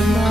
see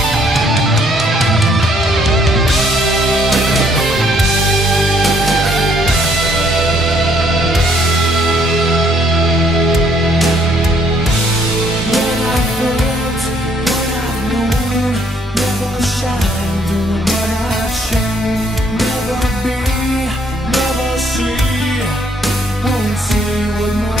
Never be,